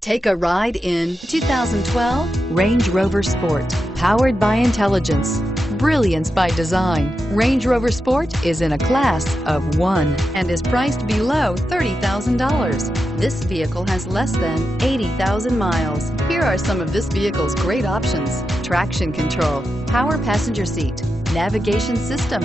Take a ride in 2012 Range Rover Sport. Powered by intelligence, brilliance by design. Range Rover Sport is in a class of one and is priced below $30,000. This vehicle has less than 80,000 miles. Here are some of this vehicle's great options. Traction control, power passenger seat, navigation system,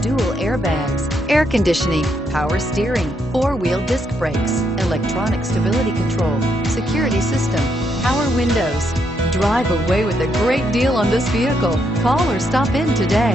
dual airbags, air conditioning, power steering, four-wheel disc brakes, electronic stability control, security system, power windows. Drive away with a great deal on this vehicle. Call or stop in today.